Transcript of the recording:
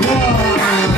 Não.